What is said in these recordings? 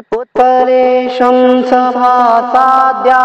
उत्परेशं सभासाद्या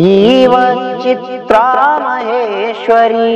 इव चित्रा महेश्वरी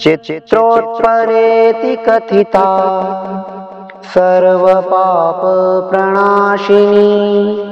चित्रोत्परेति कथिता। सर्वपाप प्रणाशिनी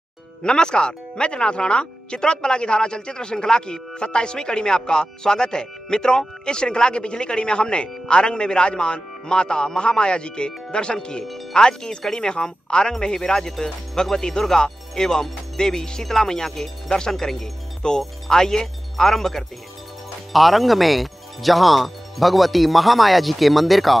नमस्कार, मैं त्रिनाथ राणा चित्रोत्पला की धारा चलचित्र श्रृंखला की 27वीं कड़ी में आपका स्वागत है। मित्रों, इस श्रृंखला की पिछली कड़ी में हमने आरंग में विराजमान माता महामाया जी के दर्शन किए। आज की इस कड़ी में हम आरंग में ही विराजित भगवती दुर्गा एवं देवी शीतला मैया के दर्शन करेंगे। तो आइए, आरंभ करते हैं। आरंग में जहाँ भगवती महामाया जी के मंदिर का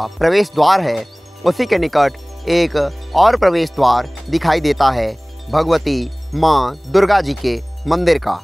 प्रवेश द्वार है, उसी के निकट एक और प्रवेश द्वार दिखाई देता है। भगवती माँ दुर्गा जी के मंदिर का।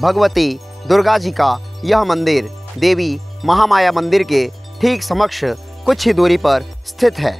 भगवती दुर्गा जी का यह मंदिर देवी महामाया मंदिर के ठीक समक्ष कुछ ही दूरी पर स्थित है।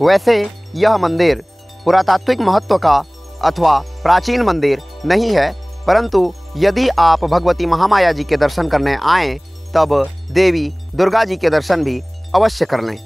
वैसे यह मंदिर पुरातात्विक महत्व का अथवा प्राचीन मंदिर नहीं है, परंतु यदि आप भगवती महामाया जी के दर्शन करने आएँ, तब देवी दुर्गा जी के दर्शन भी अवश्य कर लें।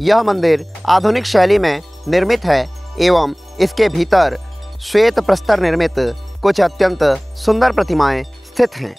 यह मंदिर आधुनिक शैली में निर्मित है एवं इसके भीतर श्वेत प्रस्तर निर्मित कुछ अत्यंत सुंदर प्रतिमाएँ स्थित हैं।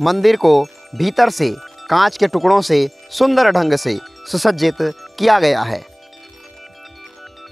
मंदिर को भीतर से कांच के टुकड़ों से सुंदर ढंग से सुसज्जित किया गया है।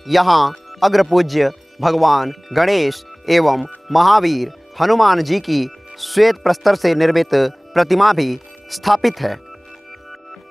यहाँ अग्रपूज्य भगवान गणेश एवं महावीर हनुमान जी की श्वेत प्रस्तर से निर्मित प्रतिमा भी स्थापित है।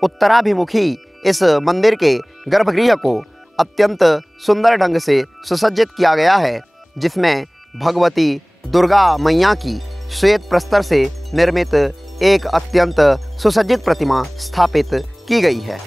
उत्तराभिमुखी इस मंदिर के गर्भगृह को अत्यंत सुंदर ढंग से सुसज्जित किया गया है, जिसमें भगवती दुर्गा मैया की श्वेत प्रस्तर से निर्मित एक अत्यंत सुसज्जित प्रतिमा स्थापित की गई है।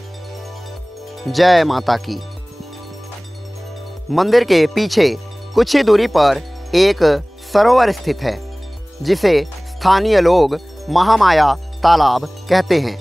जय माता की। मंदिर के पीछे कुछ ही दूरी पर एक सरोवर स्थित है, जिसे स्थानीय लोग महामाया तालाब कहते हैं।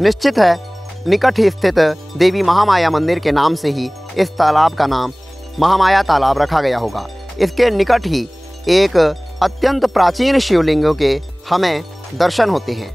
निश्चित है निकट ही स्थित देवी महामाया मंदिर के नाम से ही इस तालाब का नाम महामाया तालाब रखा गया होगा। इसके निकट ही एक अत्यंत प्राचीन शिवलिंगों के हमें दर्शन होते हैं।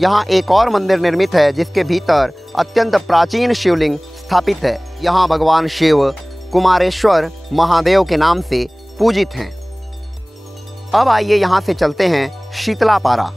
यहाँ एक और मंदिर निर्मित है, जिसके भीतर अत्यंत प्राचीन शिवलिंग स्थापित है। यहाँ भगवान शिव कुमारेश्वर महादेव के नाम से पूजित हैं। अब आइए यहाँ से चलते हैं शीतला पारा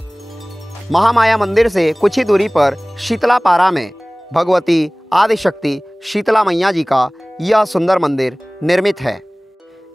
महामाया मंदिर से कुछ ही दूरी पर शीतला पारा में भगवती आदिशक्ति शीतला मैया जी का यह सुंदर मंदिर निर्मित है।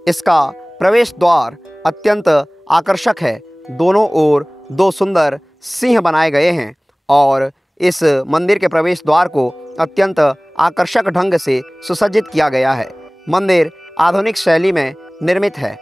इसका प्रवेश द्वार अत्यंत आकर्षक है। दोनों ओर दो सुंदर सिंह बनाए गए हैं और इस मंदिर के प्रवेश द्वार को अत्यंत आकर्षक ढंग से सुसज्जित किया गया है। मंदिर आधुनिक शैली में निर्मित है।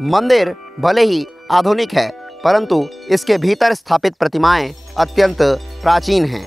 मंदिर भले ही आधुनिक है परंतु इसके भीतर स्थापित प्रतिमाएँ अत्यंत प्राचीन हैं।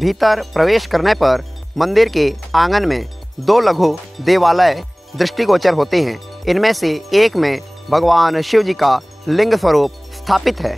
भीतर प्रवेश करने पर मंदिर के आँगन में दो लघु देवालय दृष्टिगोचर होते हैं। इनमें से एक में भगवान शिव जी का लिंग स्वरूप स्थापित है।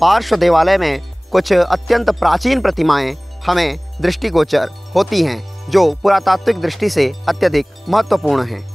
पार्श्व देवालय में कुछ अत्यंत प्राचीन प्रतिमाएँ हमें दृष्टिगोचर होती हैं, जो पुरातात्विक दृष्टि से अत्यधिक महत्वपूर्ण हैं।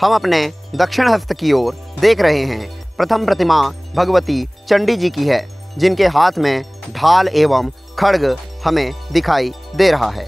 हम अपने दक्षिण हस्त की ओर देख रहे हैं प्रथम प्रतिमा भगवती चंडी जी की है, जिनके हाथ में ढाल एवं खड़ग हमें दिखाई दे रहा है।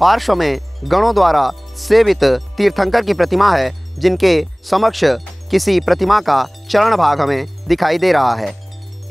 पार्श्व में गणों द्वारा सेवित तीर्थंकर की प्रतिमा है, जिनके समक्ष किसी प्रतिमा का चरण भाग हमें दिखाई दे रहा है।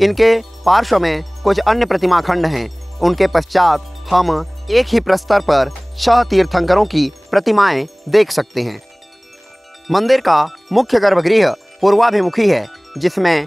इनके पार्श्व में कुछ अन्य प्रतिमा खंड हैं, उनके पश्चात हम एक ही प्रस्तर पर छह तीर्थंकरों की प्रतिमाएँ देख सकते हैं। मंदिर का मुख्य गर्भगृह पूर्वाभिमुखी है, जिसमें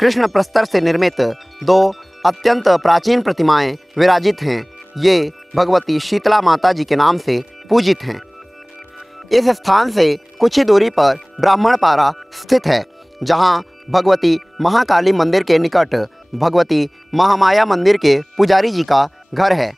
कृष्ण प्रस्तर से निर्मित दो अत्यंत प्राचीन प्रतिमाएँ विराजित हैं। ये भगवती शीतला माता जी के नाम से पूजित हैं। इस स्थान से कुछ ही दूरी पर ब्राह्मण पारा स्थित है, जहाँ भगवती महाकाली मंदिर के निकट भगवती महामाया मंदिर के पुजारी जी का घर है।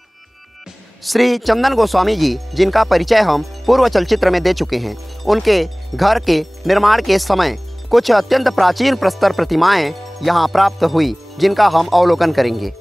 श्री चंदन गोस्वामी जी, जिनका परिचय हम पूर्व चलचित्र में दे चुके हैं, उनके घर के निर्माण के समय कुछ अत्यंत प्राचीन प्रस्तर प्रतिमाएँ यहाँ प्राप्त हुई, जिनका हम अवलोकन करेंगे।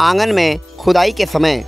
आँगन में खुदाई के समय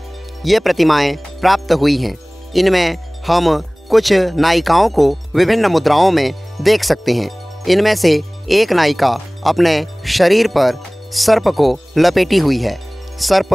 ये प्रतिमाएँ प्राप्त हुई हैं। इनमें हम कुछ नायिकाओं को विभिन्न मुद्राओं में देख सकते हैं। इनमें से एक नायिका अपने शरीर पर सर्प को लपेटी हुई है। सर्प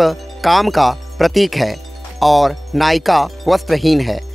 काम का प्रतीक है और नायिका वस्त्रहीन है।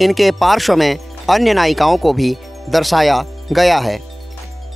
इनके पार्श्व में अन्य नायिकाओं को भी दर्शाया गया है।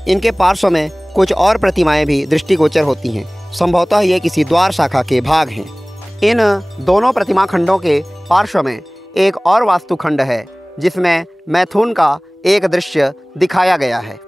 इनके पार्श्व में कुछ और प्रतिमाएँ भी दृष्टिगोचर होती हैं। संभवतः ये किसी द्वार शाखा के भाग हैं। इन दोनों प्रतिमा खंडों के पार्श्व में एक और वास्तुखंड है, जिसमें मैथुन का एक दृश्य दिखाया गया है।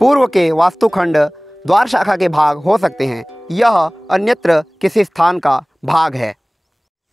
पूर्व के वास्तुखंड द्वार शाखा के भाग हो सकते हैं। यह अन्यत्र किसी स्थान का भाग है।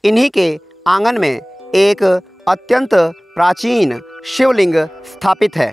इन्हीं के आँगन में एक अत्यंत प्राचीन शिवलिंग स्थापित है।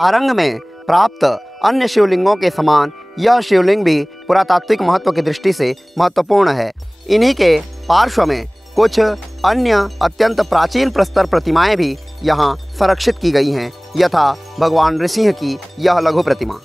आरंग में प्राप्त अन्य शिवलिंगों के समान यह शिवलिंग भी पुरातात्विक महत्व की दृष्टि से महत्वपूर्ण है। इन्हीं के पार्श्व में कुछ अन्य अत्यंत प्राचीन प्रस्तर प्रतिमाएँ भी यहाँ संरक्षित की गई हैं, यथा भगवान ऋषिह की यह लघु प्रतिमा।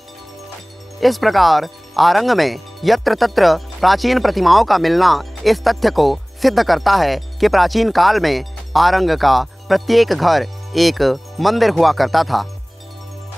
इस प्रकार आरंग में यत्र तत्र प्राचीन प्रतिमाओं का मिलना इस तथ्य को सिद्ध करता है कि प्राचीन काल में आरंग का प्रत्येक घर एक मंदिर हुआ करता था।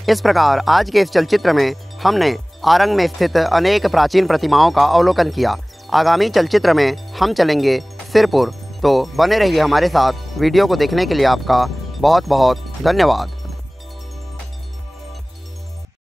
इस प्रकार आज के इस चलचित्र में हमने आरंग में स्थित अनेक प्राचीन प्रतिमाओं का अवलोकन किया। आगामी चलचित्र में हम चलेंगे सिरपुर। तो बने रहिए हमारे साथ। वीडियो को देखने के लिए आपका बहुत बहुत धन्यवाद।